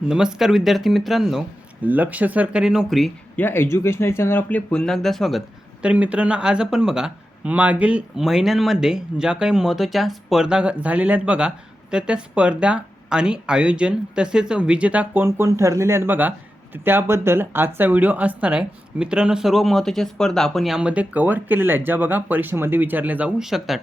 नमस्कार विद्यार्थी मित्रांनो लक्ष सरकारी नोकरी या एज्युकेशनल चॅनल आपले पुन्हा एकदा स्वागत. तर मित्रांनो आज आपण बघा मागील महिन्यांमध्ये ज्या काही महत्त्वाच्या स्पर्धा घ- झालेल्या आहेत बघा तर त्या स्पर्धा आणि आयोजन तसेच विजेता कोण कोण ठरलेले आहेत बघा तर त्याबद्दल आजचा व्हिडिओ असणार आहे. मित्रांनो सर्व महत्त्वाच्या स्पर्धा आपण यामध्ये कवर केलेल्या आहेत ज्या बघा परीक्षेमध्ये विचारल्या जाऊ शकतात.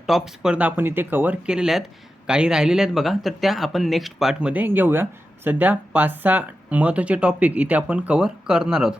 टॉप स्पर्धा आपण इथे कवर केलेल्या आहेत काही राहिलेल्या आहेत बघा तर त्या आपण नेक्स्ट पार्टमध्ये घेऊया. सध्या पाच सहा महत्त्वाचे टॉपिक इथे आपण कवर करणार आहोत.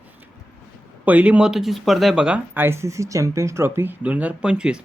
पहिली महत्त्वाची स्पर्धा आहे बघा I C C champions trophy दोन हजार पंचवीस.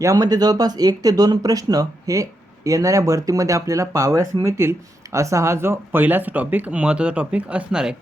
यामध्ये जवळपास एक ते दोन प्रश्न हे येणाऱ्या भरतीमध्ये आपल्याला पाहावयास मिळतील असा हा जो पहिलाच टॉपिक महत्त्वाचा टॉपिक असणार आहे.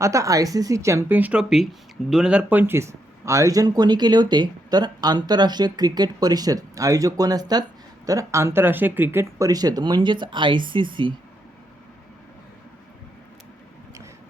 आता I C C champions trophy दोन हजार पंचवीस आयोजन कोणी केले होते? तर आंतरराष्ट्रीय क्रिकेट परिषद. आयोजक कोण असतात? तर आंतरराष्ट्रीय क्रिकेट परिषद म्हणजेच आय सी सी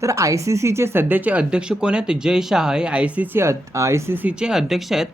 तर आय सी सीचे सध्याचे अध्यक्ष कोण आहेत? जय शहा हे I C C I C सीचे अध्यक्ष आहेत.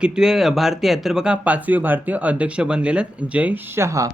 कितवे भारतीय आहेत? तर बघा पाचवे भारतीय अध्यक्ष बनलेले आहेत जय शहा.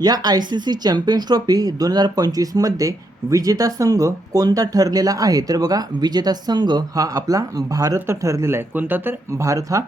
या I C C champions trophy दोन हजार पंचवीसमध्ये विजेता संघ कोणता ठरलेला आहे? तर बघा विजेता संघ हा आपला भारत ठरलेला आहे. कोणता तर? भारत हा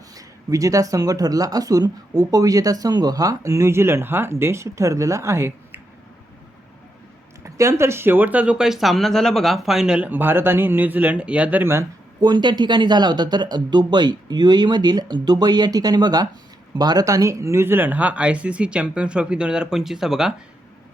विजेता संघ ठरला असून उपविजेता संघ हा न्यूझीलंड हा देश ठरलेला आहे. त्यानंतर शेवटचा जो काही सामना झाला बघा फायनल भारत आणि न्यूझीलंड या दरम्यान कोणत्या ठिकाणी झाला होता? तर दुबई यू मधील दुबई या ठिकाणी बघा भारत आणि न्यूझीलंड हा I C C champions trophy दोन हजार पंचवीसचा बघा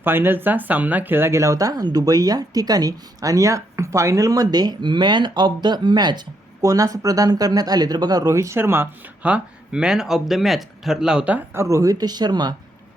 फायनलचा सामना खेळला गेला होता दुबई या ठिकाणी. आणि या फायनलमध्ये मॅन ऑफ द मॅच कोणास प्रदान करण्यात आले? तर बघा रोहित शर्मा हा मॅन ऑफ द मॅच ठरला होता रोहित शर्मा.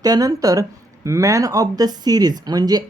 त्यानंतर मॅन ऑफ द सिरीज म्हणजे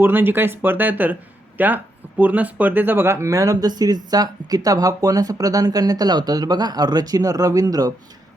पूर्ण जी काही स्पर्धा आहे तर त्या पूर्ण स्पर्धेचा बघा मॅन ऑफ द सिरीजचा किताब हा कोणाचा प्रदान करण्यात आला होता? तर बघा रचिन रवींद्र.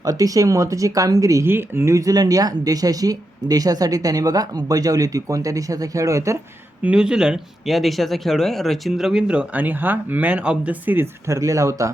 अतिशय महत्त्वाची कामगिरी ही न्यूझीलंड या देशाशी देशासाठी त्याने बघा बजावली होती. कोणत्या देशाचा खेळाडू आहे? तर न्यूझीलंड या देशाचा खेळाडू आहे रचिन रवींद्र आणि हा मॅन ऑफ द सिरीज ठरलेला होता.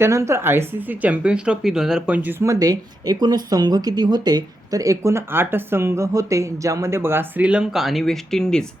त्यानंतर I C C champions trophy दोन हजार पंचवीसमध्ये एकूण संघ किती होते? तर एकूण आठ संघ होते ज्यामध्ये बघा श्रीलंका आणि वेस्ट इंडिज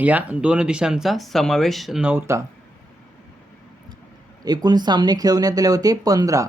या दोन देशांचा समावेश नव्हता. एकूण सामने खेळवण्यात आले होते पंधरा.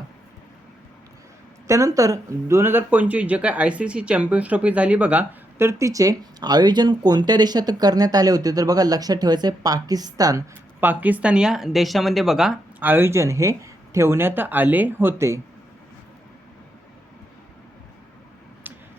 त्यानंतर दोन हजार पंचवीस जे काय I C C champions trophy झाली बघा तर तिचे आयोजन कोणत्या देशात करण्यात आले होते? तर बघा लक्षात ठेवायचं आहे पाकिस्तान. पाकिस्तान या देशामध्ये बघा आयोजन हे ठेवण्यात आले होते.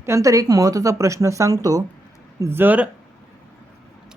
त्यानंतर एक महत्त्वाचा प्रश्न सांगतो. जर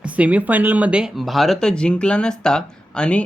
सेमीफायनलमध्ये भारत जिंकला नसता आणि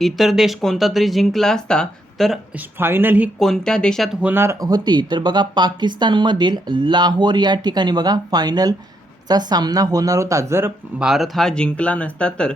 इतर देश कोणता तरी जिंकला असता तर फायनल ही कोणत्या देशात होणार होती? तर बघा पाकिस्तानमधील लाहोर या ठिकाणी बघा फायनलचा सामना होणार होता. जर भारत हा जिंकला नसता तर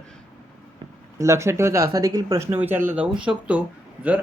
लक्षात ठेवायचा असा देखील प्रश्न विचारला जाऊ शकतो. जर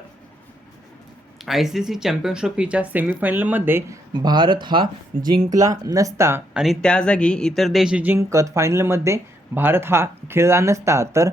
आय सी सी चॅम्पियन्स ट्रॉफीच्या सेमीफायनलमध्ये भारत हा जिंकला नसता आणि त्या जागी इतर देश जिंकत फायनलमध्ये भारत हा खेळला नसता तर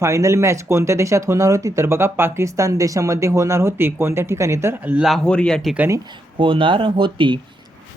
फायनल मॅच कोणत्या देशात होणार होती? तर बघा पाकिस्तान देशामध्ये होणार होती. कोणत्या ठिकाणी? तर लाहोर या ठिकाणी होणार होती.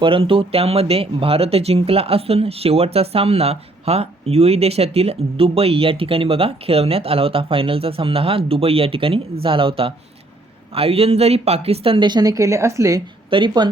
परंतु त्यामध्ये भारत जिंकला असून शेवटचा सामना हा यू ए देशातील दुबई या ठिकाणी बघा खेळवण्यात आला होता. फायनलचा सामना हा दुबई या ठिकाणी झाला होता. आयोजन जरी पाकिस्तान देशाने केले असले तरी पण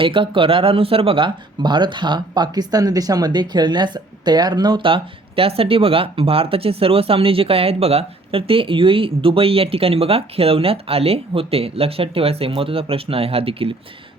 एका करारानुसार बघा भारत हा पाकिस्तान देशामध्ये खेळण्यास तयार नव्हता. त्यासाठी बघा भारताचे सर्व सामने जे काय आहेत बघा तर ते यू दुबई या ठिकाणी बघा खेळवण्यात आले होते. लक्षात ठेवायचं आहे महत्त्वाचा प्रश्न आहे हा देखील.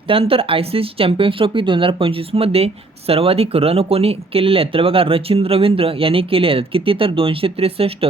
त्यानंतर I C C champions trophy दोन हजार पंचवीसमध्ये सर्वाधिक रन कोणी केलेले आहेत? तर बघा रचिन रवींद्र यांनी केले आहेत. किती तर? दोनशे त्रेसष्ट.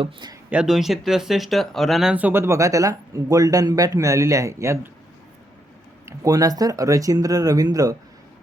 या दोनशे त्रेसष्ट रनांसोबत बघा त्याला गोल्डन बॅट मिळालेली आहे. या कोणास तर रचिंद्र रवींद्र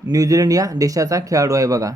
न्यूझीलंड या देशाचा खेळाडू आहे बघा.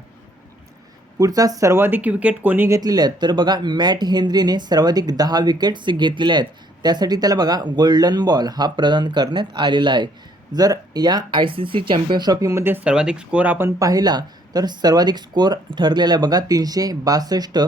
पुढचा सर्वाधिक विकेट कोणी घेतलेले आहेत? तर बघा मॅट हेनरीने सर्वाधिक दहा विकेट्स घेतलेले आहेत. त्यासाठी त्याला बघा गोल्डन बॉल हा प्रदान करण्यात आलेला आहे. जर या आय सी सी चॅम्पियन्स ट्रॉफीमध्ये सर्वाधिक स्कोअर आपण पाहिला तर सर्वाधिक स्कोअर ठरलेला आहे बघा तीनशे बासष्ट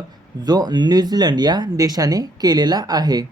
जो न्यूझीलंड या देशाने केलेला आहे.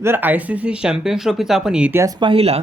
जर आय सी सी चॅम्पियन्स ट्रॉफीचा आपण इतिहास पाहिला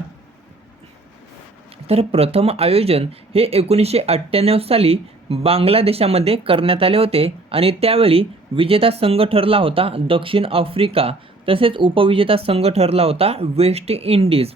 तर प्रथम आयोजन हे एकोणीसशे अठ्ठ्याण्णव साली बांगलादेशामध्ये करण्यात आले होते आणि त्यावेळी विजेता संघ ठरला होता दक्षिण आफ्रिका तसेच उपविजेता संघ ठरला होता वेस्ट इंडिज.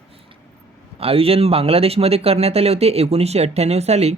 आयोजन बांगलादेशमध्ये करण्यात आले होते. एकोणीसशे अठ्ठ्याण्णव साली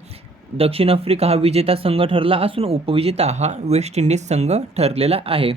दक्षिण आफ्रिका हा विजेता संघ ठरला असून उपविजेता हा वेस्ट इंडिज संघ ठरलेला आहे.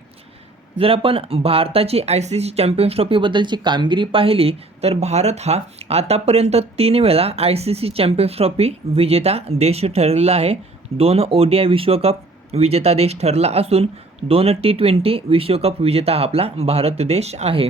जर आपण भारताची आय सी सी चॅम्पियन्स ट्रॉफीबद्दलची कामगिरी पाहिली तर भारत हा आतापर्यंत तीन वेळा I C C champions trophy विजेता देश ठरलेला आहे. दोन ओडिया विश्वकप विजेता देश ठरला असून दोन टी ट्वेंटी विश्वकप विजेता आपला भारत देश आहे.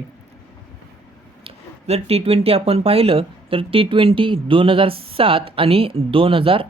जर टी ट्वेंटी आपण पाहिलं तर टी ट्वेंटी दोन हजार सात आणि दोन हजार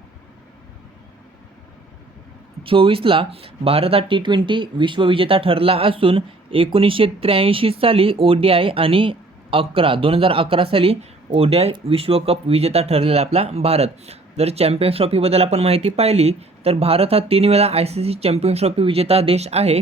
चोवीसला भारत हा टी ट्वेंटी विश्वविजेता ठरला असून एकोणीसशे त्र्याऐंशी साली ओ डी आय आणि अकरा दोन हजार अकरा साली ओ डी आय विश्वकप विजेता ठरलेला आपला भारत. जर चॅम्पियन्स ट्रॉफीबद्दल आपण माहिती पाहिली तर भारत हा तीन वेळा I C C champions trophy विजेता देश आहे.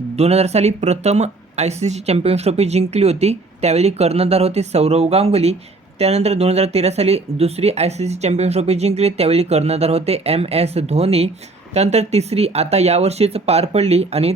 दोन हजार साली प्रथम I C C champions trophy जिंकली होती. त्यावेळी कर्णधार होते सौरव गांगुली. त्यानंतर दोन हजार तेरा साली दुसरी I C C champions trophy जिंकली. त्यावेळी कर्णधार होते एम एस धोनी. त्यानंतर तिसरी आता यावर्षीच पार पडली आणि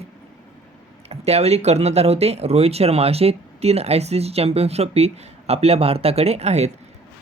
त्यावेळी कर्णधार होते रोहित शर्मा. असे तीन I C C champions trophy आपल्या भारताकडे आहेत.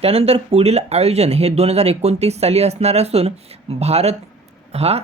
त्यानंतर पुढील आयोजन हे दोन हजार एकोणतीस साली असणार असून भारत हा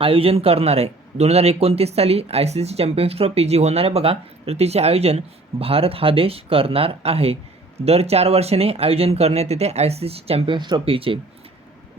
आयोजन करणार आहे. दोन हजार एकोणतीस साली I C C champions trophy जी होणार आहे बघा तर तिचे आयोजन भारत हा देश करणार आहे. दर चार वर्षाने आयोजन करण्यात येते आय सी सी चॅम्पियन्स ट्रॉफीचे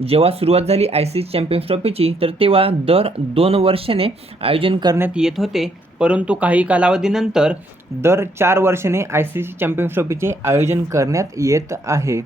जेव्हा सुरुवात झाली आय सी सी चॅम्पियन्स ट्रॉफीची तर तेव्हा दर दोन वर्षाने आयोजन करण्यात येत होते. परंतु काही कालावधीनंतर दर चार वर्षाने आय सी सी चॅम्पियन्स ट्रॉफीचे आयोजन करण्यात येत आहे.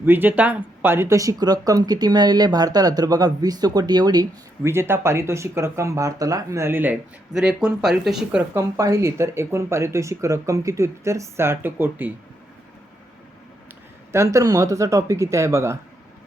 विजेता पारितोषिक रक्कम किती मिळालेली आहे भारताला? तर बघा वीस कोटी एवढी विजेता पारितोषिक रक्कम भारताला मिळालेली आहे. जर एकूण पारितोषिक रक्कम पाहिली तर एकूण पारितोषिक रक्कम किती होती? तर साठ कोटी. त्यानंतर महत्त्वाचा टॉपिक किती आहे बघा.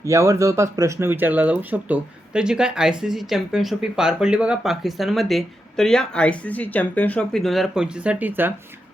यावर जवळपास प्रश्न विचारला जाऊ शकतो. तर जी काय आय सी सी चॅम्पियनशॉपी पार पडली बघा पाकिस्तानमध्ये तर या आय सी सी चॅम्पियन्स दोन हजार पंचवीससाठीचा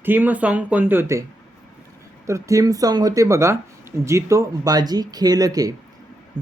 थीम सॉन्ग कोणते होते? तर थीम सॉन्ग होते बघा जितो बाजी खेलके.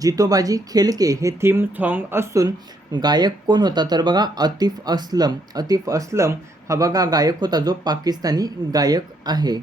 जितो बाजी खेलके हे थीम सॉन्ग असून गायक कोण होता? तर बघा अतिफ असलम. अतिफ असलम हा बघा गायक होता जो पाकिस्तानी गायक आहे.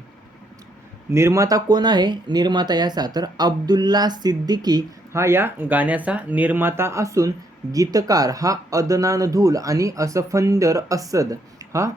निर्माता कोण आहे? निर्माता याचा. तर अब्दुल्ला सिद्दीकी हा या गाण्याचा निर्माता असून गीतकार हा अदनान धूल आणि असफंदर असद हा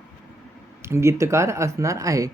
गीतकार असणार आहे.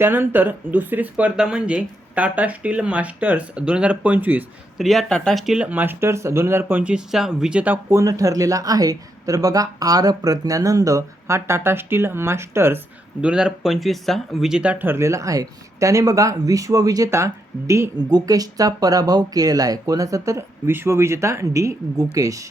त्यानंतर दुसरी स्पर्धा म्हणजे टाटा स्टील मास्टर्स दोन हजार पंचवीस. तर या टाटा स्टील मास्टर्स दोन हजार पंचवीसचा विजेता कोण ठरलेला आहे? तर बघा आर प्रज्ञानंद हा टाटा स्टील मास्टर्स दोन हजार पंचवीसचा विजेता ठरलेला आहे. त्याने बघा विश्वविजेता डी गुकेशचा पराभव केलेला आहे. कोणाचा तर? विश्वविजेता डी गुकेश.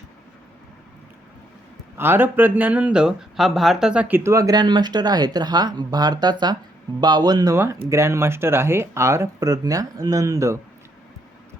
आर प्रज्ञानंद हा भारताचा कितवा ग्रँडमास्टर आहे? तर हा भारताचा बावन्नवा ग्रँडमास्टर आहे आर प्रज्ञानंद.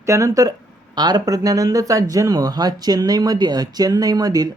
त्यानंतर आर प्रज्ञानंदचा जन्म हा चेन्नईमध्ये चेन्नईमधील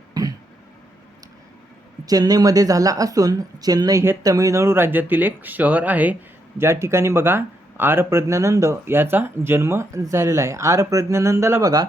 चेन्नईमध्ये झाला असून चेन्नई हे तमिळनाडू राज्यातील एक शहर आहे. ज्या ठिकाणी बघा आर प्रज्ञानंद याचा जन्म झालेला आहे. आर प्रज्ञानंदाला बघा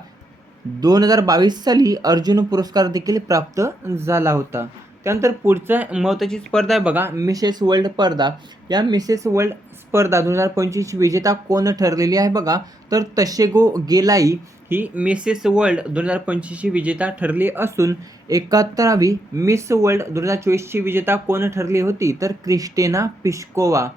दोन हजार बावीस साली अर्जुन पुरस्कार देखील प्राप्त झाला होता. त्यानंतर पुढचं महत्त्वाची स्पर्धा आहे बघा मिसेस वर्ल्ड स्पर्धा. या मिसेस वर्ल्ड स्पर्धा दोन हजार पंचवीस विजेता कोण ठरलेली आहे बघा तर तशेगो गेलाई. ही मिसेस वर्ल्ड दोन हजार पंचवीसची विजेता ठरली असून एकाहत्तरावी मिस वर्ल्ड दोन हजार चोवीसची विजेता कोण ठरली होती? तर क्रिस्टेना पिस्कोवा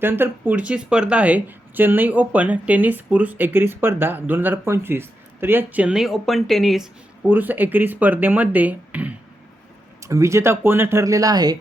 त्यानंतर पुढची स्पर्धा आहे चेन्नई ओपन टेनिस पुरुष एकेरी स्पर्धा दोन हजार पंचवीस. तर या चेन्नई ओपन टेनिस पुरुष एकेरी स्पर्धेमध्ये विजेता कोण ठरलेला आहे?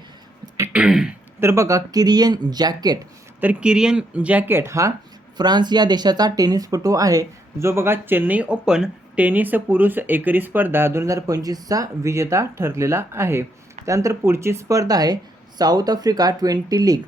तर बघा किरियन जॅकेट. तर किरियन जॅकेट हा फ्रान्स या देशाचा टेनिसपटू आहे. जो बघा चेन्नई ओपन टेनिस पुरुष एकेरी स्पर्धा दोन हजार पंचवीसचा विजेता ठरलेला आहे. त्यानंतर पुढची स्पर्धा आहे साऊथ आफ्रिका ट्वेंटी लीग.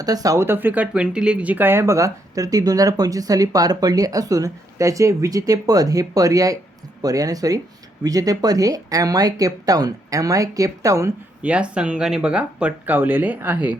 आता साऊथ आफ्रिका ट्वेंटी लीग जी काय आहे बघा तर ती दोन हजार पंचवीस साली पार पडली असून त्याचे विजेतेपद हे पर्याय पर्याय सॉरी विजेतेपद हे M I Cape Town M I Cape Town या संघाने बघा पटकावलेले आहे.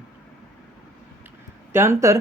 त्यानंतर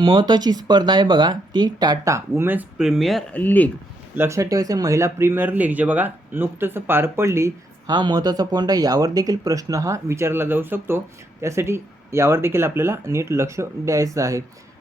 महत्त्वाची स्पर्धा आहे बघा ती टाटा वुमेन्स प्रीमियर लीग. लक्षात ठेवायचं महिला प्रीमियर लीग जे बघा नुकतंच पार पडली हा महत्त्वाचा पॉईंट आहे यावर देखील प्रश्न हा विचारला जाऊ शकतो. त्यासाठी यावर देखील आपल्याला नीट लक्ष द्यायचं आहे.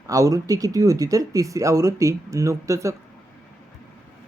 आवृत्ती किती होती तर तिसरी आवृत्ती नुकतंच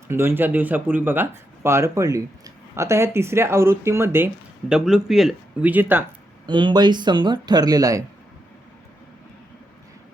दोन चार दिवसापूर्वी बघा पार पडली. आता ह्या तिसऱ्या आवृत्तीमध्ये डब्ल्यू पी एल विजेता मुंबई संघ ठरलेला आहे.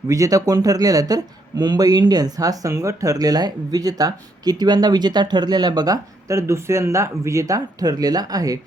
विजेता कोण ठरलेला आहे? तर मुंबई इंडियन्स हा संघ ठरलेला आहे. विजेता कितव्यांदा विजेता ठरलेला आहे बघा? तर दुसऱ्यांदा विजेता ठरलेला आहे.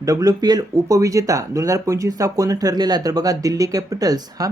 डब्ल्यू पी एल उपविजेता दोन हजार पंचवीसचा कोण ठरलेला आहे? तर बघा दिल्ली कॅपिटल्स हा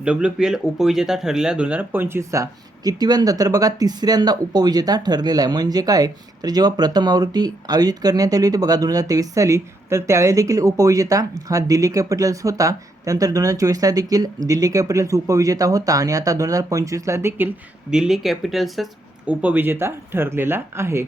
डब्ल्यू पी एल उपविजेता ठरलेला आहे दोन हजार पंचवीसचा. कितव्यांदा? तर बघा तिसऱ्यांदा उपविजेता ठरलेला आहे. म्हणजे काय? तर जेव्हा प्रथम आवृत्ती आयोजित करण्यात आली होती बघा दोन हजार तेवीस साली तर त्यावेळी देखील उपविजेता हा दिल्ली कॅपिटल्स होता. त्यानंतर दोन हजार चोवीसला देखील दिल्ली कॅपिटल्स उपविजेता होता आणि आता दोन हजार पंचवीसला देखील दिल्ली कॅपिटल्सच उपविजेता ठरलेला आहे.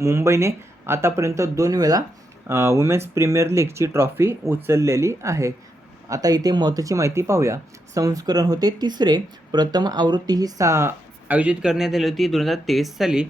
मुंबईने आतापर्यंत दोन वेळा वुमेन्स प्रीमियर लीगची ट्रॉफी उचललेली आहे. आता इथे महत्त्वाची माहिती पाहूया. संस्करण होते तिसरे. प्रथम आवृत्ती ही सा आयोजित करण्यात आली होती दोन हजार तेवीस साली.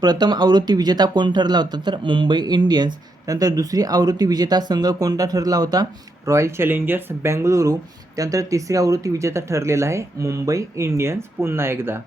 प्रथम आवृत्ती विजेता कोण ठरला होता? तर मुंबई इंडियन्स. त्यानंतर दुसरी आवृत्ती विजेता संघ कोणता ठरला होता? रॉयल चॅलेंजर्स बेंगळुरू त्यानंतर तिसरी आवृत्ती विजेता ठरलेला आहे मुंबई इंडियन्स पुन्हा एकदा.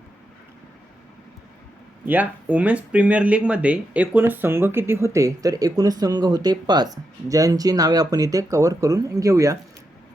या वुमेन्स प्रीमियर लीगमध्ये एकूण संघ किती होते? तर एकूण संघ होते पाच. ज्यांची नावे आपण इथे कवर करून घेऊया.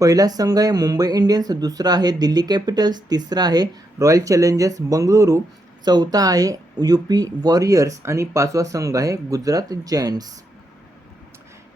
पहिला संघ आहे मुंबई इंडियन्स दुसरा आहे दिल्ली कॅपिटल्स तिसरा आहे रॉयल चॅलेंजर्स बंगळुरू चौथा आहे यू पी वॉरियर्स आणि पाचवा संघ आहे गुजरात जायंट्स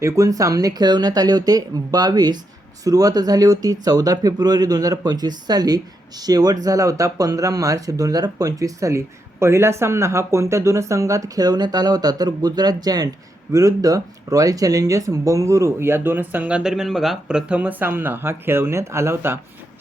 एकूण सामने खेळवण्यात आले होते. बावीस सुरुवात झाली होती. चौदा फेब्रुवारी दोन हजार पंचवीस साली. शेवट झाला होता पंधरा मार्च दोन हजार पंचवीस साली. पहिला सामना हा कोणत्या दोन संघात खेळवण्यात आला होता? तर गुजरात जायंट विरुद्ध रॉयल चॅलेंजर्स बंगळुरू या दोन संघांदरम्यान बघा प्रथम सामना हा खेळवण्यात आला होता.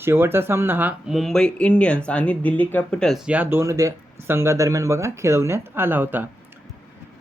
शेवटचा सामना हा मुंबई इंडियन्स आणि दिल्ली कॅपिटल्स या दोन दे संघादरम्यान बघा खेळवण्यात आला होता.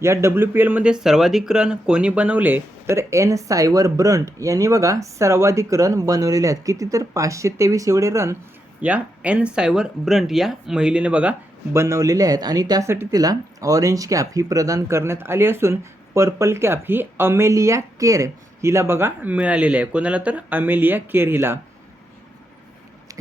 या डब्ल्यू पी एलमध्ये सर्वाधिक रन कोणी बनवले? तर एन सायवर ब्रंट यांनी बघा सर्वाधिक रन बनवलेले आहेत. किती तर पाचशे तेवीस एवढे रन या एन सायवर ब्रंट या महिलेने बघा बनवलेले आहेत. आणि त्यासाठी तिला ऑरेंज कॅप ही प्रदान करण्यात आली असून पर्पल कॅप ही अमेलिया केर हिला बघा मिळालेली आहे. कोणाला तर? अमेलिया केर हिला.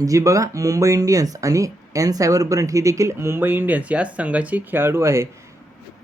जी बघा मुंबई इंडियन्स आणि एन सायबर ब्रंट ही देखील मुंबई इंडियन्स या संघाची खेळाडू आहे.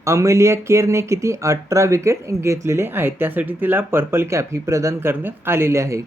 अमेलिया केरने किती अठरा विकेट घेतलेले आहेत? त्यासाठी तिला पर्पल कॅप ही प्रदान करण्यात आलेली आहे.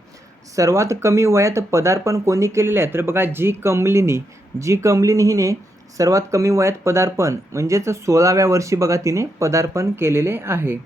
सर्वात कमी वयात पदार्पण कोणी केलेले आहे? तर बघा जी कमलिनी. जी कमलिनी हिने सर्वात कमी वयात पदार्पण म्हणजेच सोळाव्या वर्षी बघा तिने पदार्पण केलेले आहे.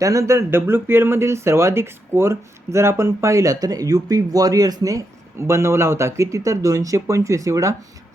त्यानंतर डब्ल्यू पी एलमधील सर्वाधिक स्कोअर जर आपण पाहिला तर यू पी वॉरियर्सने बनवला होता. किती तर दोनशे पंचवीस एवढा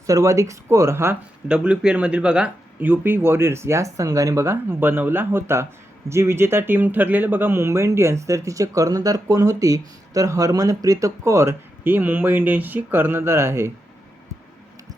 सर्वाधिक स्कोअर हा डब्ल्यू पी एलमधील बघा यू पी वॉरियर्स या संघाने बघा बनवला होता. जी विजेता टीम ठरलेली बघा मुंबई इंडियन्स तर तिचे कर्णधार कोण होती? तर हरमनप्रीत कौर ही मुंबई इंडियन्सची कर्णधार आहे.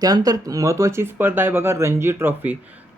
त्यानंतर महत्त्वाची स्पर्धा आहे बघा रणजी ट्रॉफी.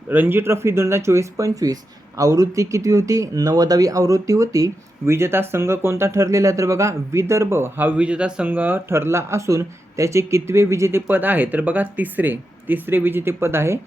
रणजी ट्रॉफी दोन हजार चोवीस पंचवीस आवृत्ती किती होती? नवदावी आवृत्ती होती. विजेता संघ कोणता ठरलेला आहे? तर बघा विदर्भ. हा विजेता संघ ठरला असून त्याचे कितवे विजेतेपद आहे? तर बघा तिसरे. तिसरे विजेतेपद आहे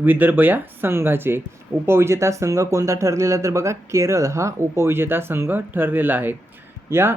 विदर्भ या संघाचे. उपविजेता संघ कोणता ठरलेला तर बघा केरळ हा उपविजेता संघ ठरलेला आहे. या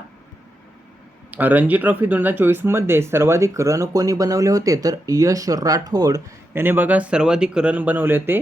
रणजी ट्रॉफी दोन हजार चोवीसमध्ये सर्वाधिक रन कोणी बनवले होते? तर यश राठोड. याने बघा सर्वाधिक रन बनवले होते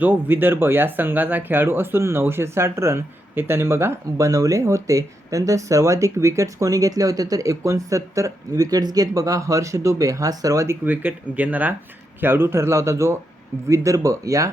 जो विदर्भ या संघाचा खेळाडू असून नऊशे साठ रन हे त्याने बघा बनवले होते. त्यानंतर सर्वाधिक विकेट्स कोणी घेतले होते? तर एकोणसत्तर विकेट्स घेत बघा हर्ष दुबे हा सर्वाधिक विकेट घेणारा खेळाडू ठरला होता जो विदर्भ या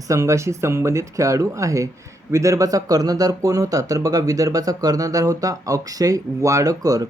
संघाशी संबंधित खेळाडू आहे. विदर्भाचा कर्णधार कोण होता? तर बघा विदर्भाचा कर्णधार होता अक्षय वाडकर.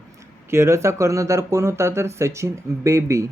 केरळचा कर्णधार कोण होता? तर Sachin Baby.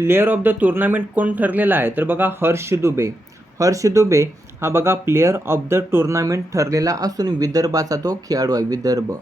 Player of the tournament कोण ठरलेला आहे? तर बघा हर्ष दुबे. हर्ष दुबे हा बघा प्लेअर ऑफ द टुर्नामेंट ठरलेला असून विदर्भाचा तो खेळाडू आहे विदर्भ.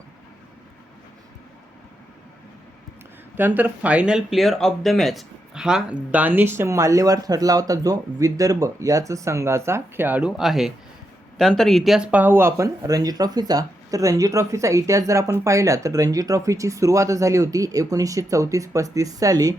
त्यानंतर final player of the match हा दानिश माल्यवार ठरला होता जो विदर्भ याच संघाचा खेळाडू आहे. त्यानंतर इतिहास पाहू आपण रणजी ट्रॉफीचा. तर रणजी ट्रॉफीचा इतिहास जर आपण पाहिला तर रणजी ट्रॉफीची सुरुवात झाली होती एकोणीसशे चौतीस पस्तीस साली.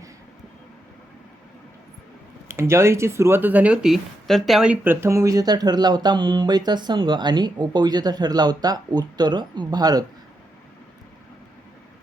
ज्यावेळी हिची सुरुवात झाली होती तर त्यावेळी प्रथम विजेता ठरला होता मुंबईचा संघ आणि उपविजेता ठरला होता उत्तर भारत.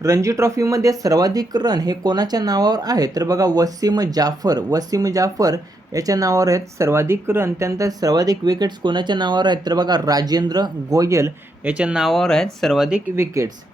रणजी ट्रॉफीमध्ये सर्वाधिक रन हे कोणाच्या नावावर आहे तर बघा वसीम जाफर. वसीम जाफर याच्या नावावर आहेत. सर्वाधिक रन त्यानंतर सर्वाधिक विकेट्स कोणाच्या नावावर आहेत? तर बघा राजेंद्र गोयल याच्या नावावर आहेत सर्वाधिक विकेट्स.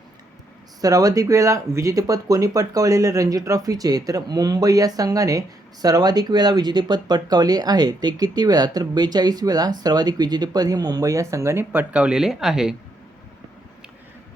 सर्वाधिक वेळा विजेतेपद कोणी पटकावलेले रणजी ट्रॉफीचे तर मुंबई या संघाने सर्वाधिक वेळा विजेतेपद पटकावले आहे. ते किती वेळा? तर बेचाळीस वेळा सर्वाधिक विजेतेपद हे मुंबई या संघाने पटकावलेले आहे.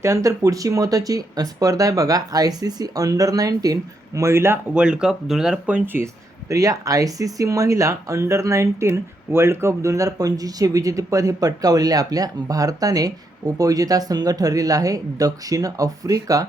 त्यानंतर पुढची महत्त्वाची स्पर्धा आहे बघा I C C under nineteen महिला वर्ल्ड कप दोन हजार पंचवीस. तर या आय सी सी महिला अंडर नाईन्टीन वर्ल्ड कप दोन हजार पंचवीसचे विजेतेपद हे पटकावलेले आपल्या भारताने उपविजेता संघ ठरलेला आहे दक्षिण आफ्रिका.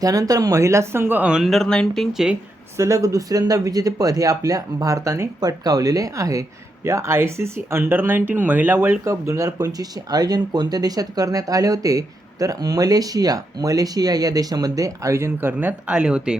त्यानंतर महिला संघ अंडर नाईन्टीनचे सलग दुसऱ्यांदा विजेतेपद हे आपल्या भारताने पटकावलेले आहे. या I C C under nineteen महिला वर्ल्ड कप दोन हजार पंचवीसचे आयोजन कोणत्या देशात करण्यात आले होते? तर मलेशिया मलेशिया या देशामध्ये आयोजन करण्यात आले होते.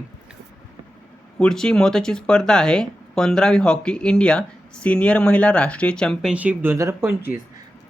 पुढची महत्त्वाची स्पर्धा आहे पंधरावी हॉकी इंडिया सिनियर महिला राष्ट्रीय चॅम्पियनशिप दोन हजार पंचवीस.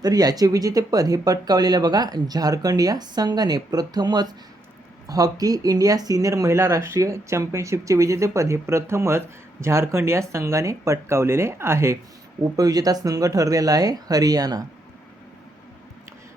तर याचे विजेतेपद हे पटकावलेले बघा झारखंड या संघाने. प्रथमच हॉकी इंडिया सिनियर महिला राष्ट्रीय चॅम्पियनशिपचे विजेतेपद हे प्रथमच झारखंड या संघाने पटकावलेले आहे. उपविजेता संघ ठरलेला आहे हरियाणा.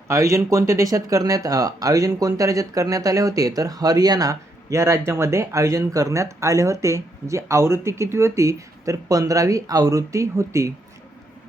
आयोजन कोणत्या देशात करण्यात आयोजन कोणत्या राज्यात करण्यात आले होते? तर हरियाणा या राज्यामध्ये आयोजन करण्यात आले होते. जी आवृत्ती किती होती? तर पंधरावी आवृत्ती होती.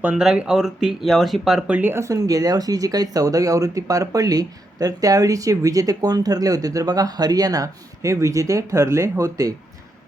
पंधरावी आवृत्ती यावर्षी पार पडली असून गेल्या वर्षी जी काही चौदावी आवृत्ती पार पडली तर त्यावेळीचे विजेते कोण ठरले होते? तर बघा हरियाणा हे विजेते ठरले होते.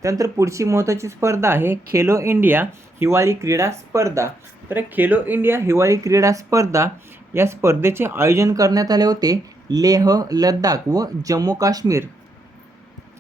त्यानंतर पुढची महत्त्वाची स्पर्धा आहे खेलो इंडिया हिवाळी क्रीडा स्पर्धा. तर खेलो इंडिया हिवाळी क्रीडा स्पर्धा या स्पर्धेचे आयोजन करण्यात आले होते. लेह लडाख व जम्मू काश्मीर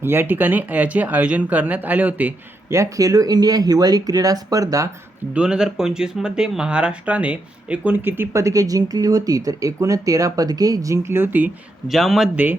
या ठिकाणी याचे आयोजन करण्यात आले होते. या खेलो इंडिया हिवाळी क्रीडा स्पर्धा दोन हजार पंचवीसमध्ये महाराष्ट्राने एकूण किती पदके जिंकली होती? तर एकूण तेरा पदके जिंकली होती. ज्यामध्ये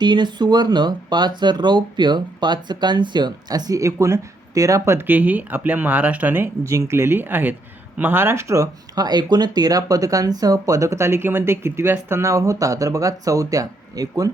तीन सुवर्ण पाच रौप्य पाच कांस्य अशी एकूण तेरा पदके ही आपल्या महाराष्ट्राने जिंकलेली आहेत. महाराष्ट्र हा एकूण तेरा पदकांसह पदक तालिकेमध्ये कितव्या स्थानावर होता? तर बघा चौथ्या एकूण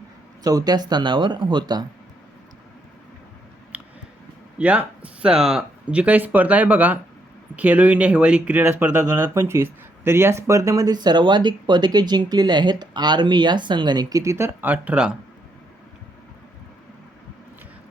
चौथ्या स्थानावर होता. या स जी काही स्पर्धा आहे बघा खेलो इंडिया हिवाळी क्रीडा स्पर्धा दोन हजार पंचवीस तर या स्पर्धेमध्ये सर्वाधिक पदके जिंकलेले आहेत आर्मी या संघाने. किती तर? अठरा.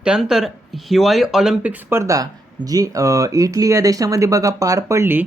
त्यानंतर हिवाळी ऑलिम्पिक स्पर्धा जी इटली या देशामध्ये बघा पार पडली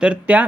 तर त्या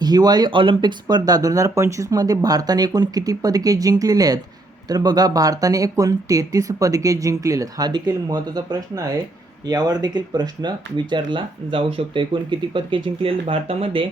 हिवाळी ऑलिम्पिक स्पर्धा दोन हजार पंचवीसमध्ये भारताने एकूण किती पदके जिंकलेली आहेत? तर बघा भारताने एकूण तेहतीस पदके जिंकलेले आहेत हा देखील महत्त्वाचा प्रश्न आहे. यावर देखील प्रश्न विचारला जाऊ शकतो. एकूण किती पदके जिंकलेले आहेत भारतामध्ये?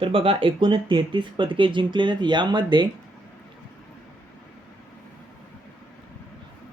तर बघा एकूण तेहतीस पदके जिंकलेले आहेत यामध्ये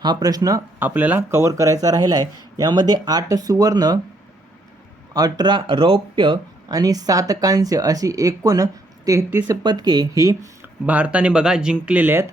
हा प्रश्न आपल्याला कवर करायचा राहिला आहे. यामध्ये आठ सुवर्ण अठरा रौप्य आणि सात कांस्य अशी एकूण तेहतीस पदके ही भारताने बघा जिंकलेले आहेत.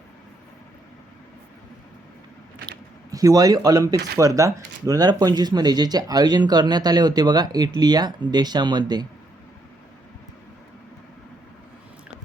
हिवाळी ऑलिम्पिक स्पर्धा दोन हजार पंचवीसमध्ये ज्याचे आयोजन करण्यात आले होते बघा इटली या देशामध्ये.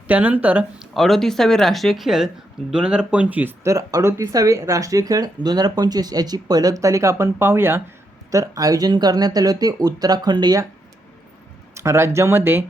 त्यानंतर अडोतीसावे राष्ट्रीय खेळ दोन हजार पंचवीस. तर अडोतीसावे राष्ट्रीय खेळ दोन हजार पंचवीस याची पहिलं तालिका आपण पाहूया. तर आयोजन करण्यात आले होते उत्तराखंड या राज्यामध्ये.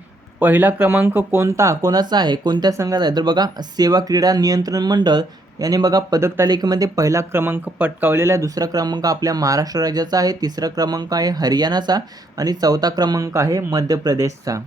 पहिला क्रमांक कोणता? कोणाचा आहे? कोणत्या संघाचा आहे? तर बघा सेवा क्रीडा नियंत्रण मंडळ याने बघा पदक तालिकेमध्ये पहिला क्रमांक पटकावलेला आहे. दुसरा क्रमांक आपल्या महाराष्ट्र राज्याचा आहे. तिसरा क्रमांक आहे हरियाणाचा आणि चौथा क्रमांक आहे मध्य प्रदेशचा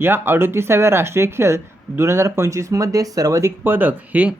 या अडोतीसाव्या राष्ट्रीय खेळ दोन हजार पंचवीसमध्ये सर्वाधिक पदक हे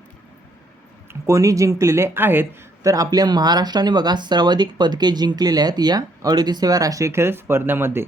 कोणी जिंकलेले आहेत? तर आपल्या महाराष्ट्राने बघा सर्वाधिक पदके जिंकलेले आहेत या अडोतीसाव्या राष्ट्रीय खेळ स्पर्धेमध्ये.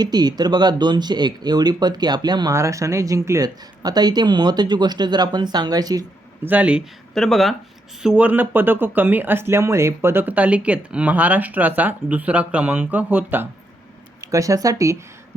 किती? तर बघा दोनशे एक. एवढी पदके आपल्या महाराष्ट्राने जिंकली आहेत. आता इथे महत्त्वाची गोष्ट जर आपण सांगायची झाली तर बघा सुवर्ण पदक कमी असल्यामुळे पदक तालिकेत महाराष्ट्राचा दुसरा क्रमांक होता. कशासाठी?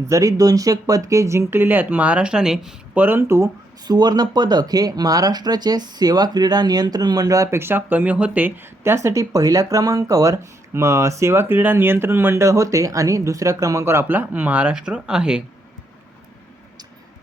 जरी दोनशे पदके जिंकलेले आहेत महाराष्ट्राने परंतु सुवर्णपदक हे महाराष्ट्राचे सेवा क्रीडा नियंत्रण मंडळापेक्षा कमी होते. त्यासाठी पहिल्या क्रमांकावर म सेवा क्रीडा नियंत्रण मंडळ होते आणि दुसऱ्या क्रमांकावर आपला महाराष्ट्र आहे.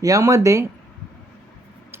यामध्ये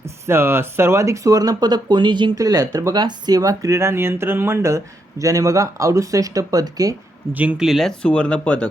स सर्वाधिक सुवर्णपदक कोणी जिंकलेले आहेत? तर बघा सेवा क्रीडा नियंत्रण मंडळ ज्याने बघा अडुसष्ट पदके जिंकलेले आहेत सुवर्णपदक.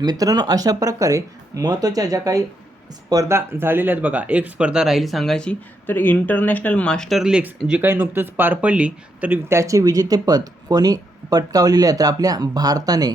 मित्रांनो अशा प्रकारे महत्त्वाच्या ज्या काही स्पर्धा झालेल्या आहेत बघा. एक स्पर्धा राहिली सांगायची. तर इंटरनॅशनल मास्टर लीग्स जी काही नुकतंच पार पडली तर त्याचे विजेतेपद कोणी पटकावलेले आहे? तर आपल्या भारताने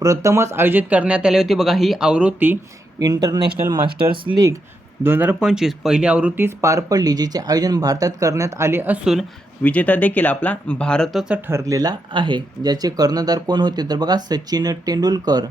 प्रथमच आयोजित करण्यात आली होती बघा ही आवृत्ती इंटरनॅशनल मास्टर्स लीग दोन हजार पंचवीस पहिली आवृत्तीच पार पडली जिचे आयोजन भारतात करण्यात आले असून विजेता देखील आपला भारतच ठरलेला आहे. ज्याचे कर्णधार कोण होते? तर बघा सचिन तेंडुलकर.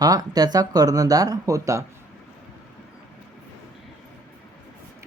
हा त्याचा कर्णधार होता.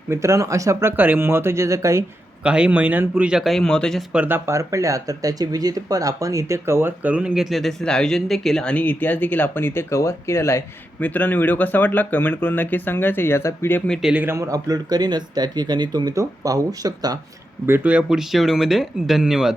मित्रांनो अशा प्रकारे महत्त्वाच्या ज्या काही काही महिन्यांपूर्वी ज्या काही महत्त्वाच्या स्पर्धा पार पडल्या तर त्याचे विजेतेपद आपण इथे कवर करून घेतले. तसेच आयोजन देखील आणि इतिहास देखील आपण इथे कवर केलेला आहे. मित्रांनो व्हिडिओ कसा वाटला? कमेंट करून नक्की सांगायचं. याचा पी डी एफ मी टेलिग्रामवर अपलोड करीनच. त्या ठिकाणी तुम्ही तो पाहू शकता. भेटूया पुढच्या व्हिडिओमध्ये धन्यवाद.